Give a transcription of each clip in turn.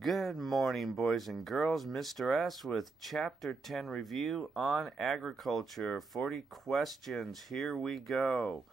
Good morning, boys and girls. Mr. S with Chapter 10 review on agriculture. 40 questions. Here we go.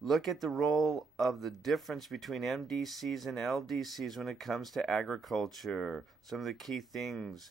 Look at the role of the difference between MDCs and LDCs when it comes to agriculture. Some of the key things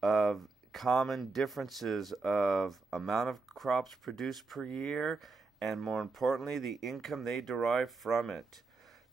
of common differences of amount of crops produced per year and more importantly the income they derive from it.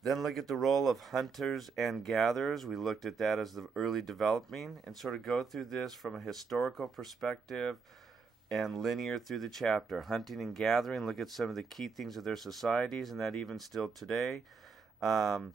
Then look at the role of hunters and gatherers. We looked at that as the early developing and sort of go through this from a historical perspective and linear through the chapter. Hunting and gathering, look at some of the key things of their societies, and that even still today, um,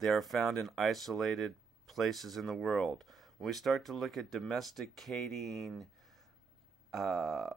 they are found in isolated places in the world. When we start to look at domesticating uh,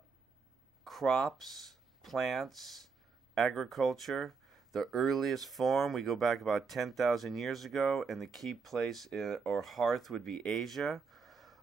crops, plants, agriculture, the earliest form, we go back about 10,000 years ago, and the key place uh, or hearth would be Asia.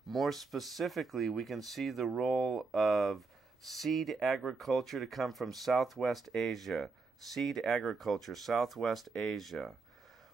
More specifically, we can see the role of seed agriculture to come from Southwest Asia. Seed agriculture, Southwest Asia.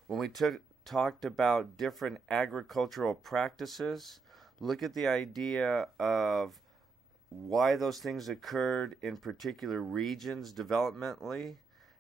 When we took, talked about different agricultural practices, look at the idea of why those things occurred in particular regions developmentally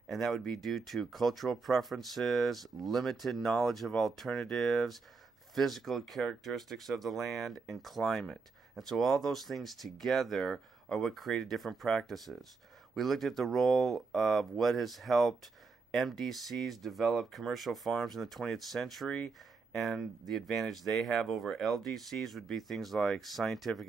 and that would be due to cultural preferences, limited knowledge of alternatives, physical characteristics of the land, and climate. And so all those things together are what created different practices. We looked at the role of what has helped MDCs develop commercial farms in the 20th century, and the advantage they have over LDCs would be things like scientific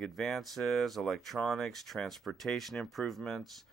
advances, electronics, transportation improvements.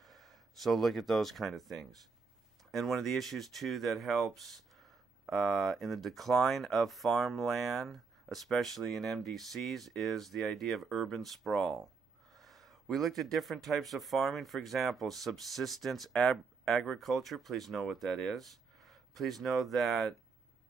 So look at those kind of things. And one of the issues, too, that helps uh, in the decline of farmland, especially in MDCs, is the idea of urban sprawl. We looked at different types of farming, for example, subsistence ab- agriculture. Please know what that is. Please know that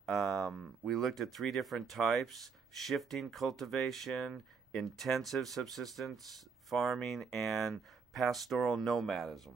um, we looked at three different types shifting cultivation, intensive subsistence farming, and pastoral nomadism.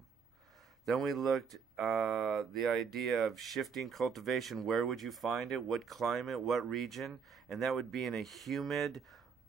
Then we looked uh, the idea of shifting cultivation. Where would you find it? What climate? What region? And that would be in a humid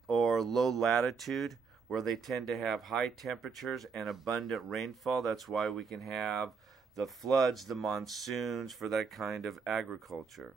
or low latitude where they tend to have high temperatures and abundant rainfall. That's why we can have the floods, the monsoons for that kind of agriculture.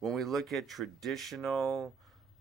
When we look at traditional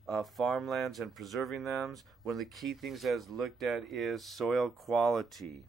uh, farmlands and preserving them, one of the key things that's looked at is soil quality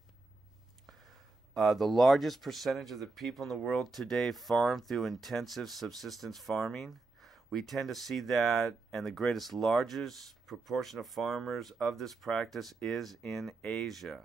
uh, the largest percentage of the people in the world today farm through intensive subsistence farming. We tend to see that, and the greatest, largest proportion of farmers of this practice is in Asia.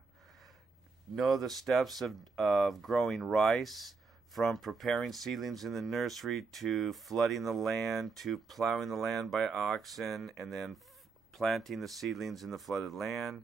Know the steps of, of growing rice, from preparing seedlings in the nursery to flooding the land to plowing the land by oxen and then planting the seedlings in the flooded land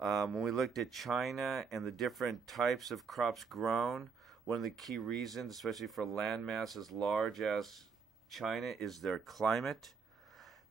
um, when we looked at China and the different types of crops grown, one of the key reasons, especially for landmass as large as China, is their climate.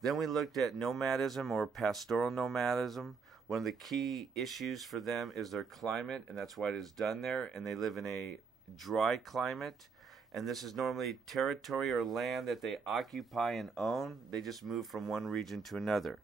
Then we looked at nomadism or pastoral nomadism. One of the key issues for them is their climate, and that's why it is done there. And they live in a dry climate. And this is normally territory or land that they occupy and own. They just move from one region to another.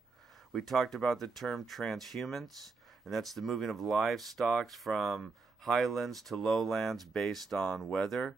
We talked about the term transhumance and that's the moving of livestock from highlands to lowlands based on weather.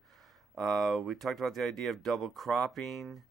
Uh, we talked about the idea of double cropping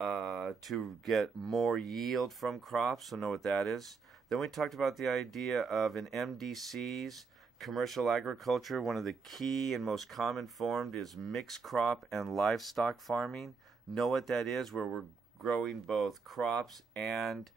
uh, to get more yield from crops, so know what that is. Then we talked about the idea of an MDCs, commercial agriculture. One of the key and most common formed is mixed crop and livestock farming. Know what that is, where we're growing both crops and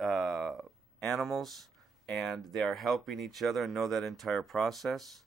uh, animals and they are helping each other and know that entire process.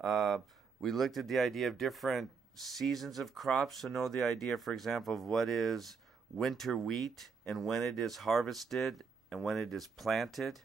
Uh, we looked at the idea of different seasons of crops, so know the idea, for example, of what is winter wheat and when it is harvested and when it is planted.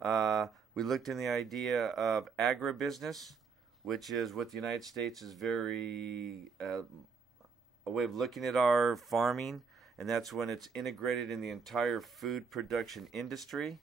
Uh, we looked in the idea of agribusiness, which is what the United States is very uh, a way of looking at our farming, and that's when it's integrated in the entire food production industry.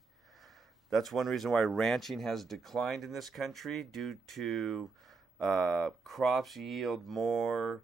That's one reason why ranching has declined in this country due to uh, crops yield more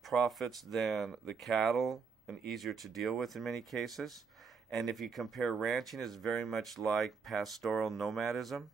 profits than the cattle and easier to deal with in many cases. And if you compare ranching, it's very much like pastoral nomadism.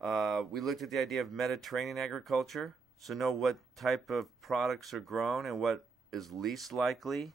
Uh, we looked at the idea of Mediterranean agriculture, so know what type of products are grown and what is least likely.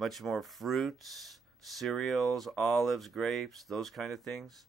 Much more fruits, cereals, olives, grapes, those kind of things.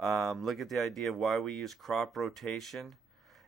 Um, look at the idea of why we use crop rotation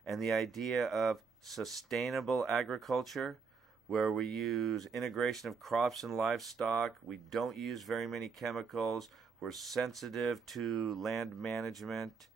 and the idea of sustainable agriculture, where we use integration of crops and livestock. We don't use very many chemicals. We're sensitive to land management,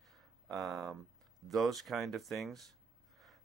um, those kind of things.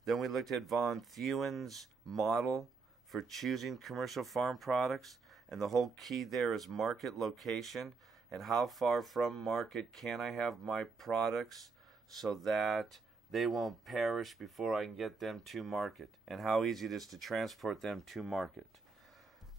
Then we looked at von Thünen's model for choosing commercial farm products, and the whole key there is market location and how far from market can I have my products so that they won't perish before I can get them to market, and how easy it is to transport them to market.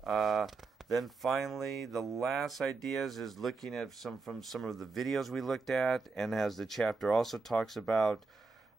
Uh, then finally, the last ideas is looking at some from some of the videos we looked at, and as the chapter also talks about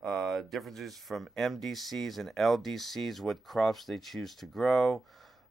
uh, differences from MDCs and LDCs, what crops they choose to grow.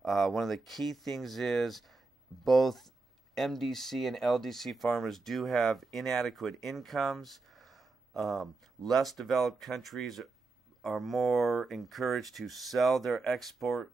Uh, one of the key things is both MDC and LDC farmers do have inadequate incomes. Um, less developed countries are more encouraged to sell their export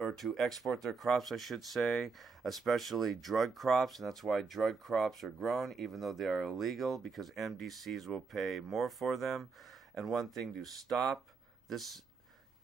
or to export their crops, I should say, especially drug crops, and that's why drug crops are grown, even though they are illegal, because MDCs will pay more for them. And one thing to stop this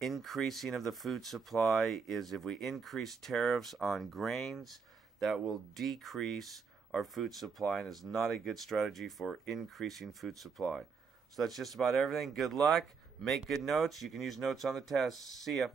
increasing of the food supply is if we increase tariffs on grains, that will decrease our food supply and is not a good strategy for increasing food supply. So that's just about everything. Good luck. Make good notes. You can use notes on the test. See ya.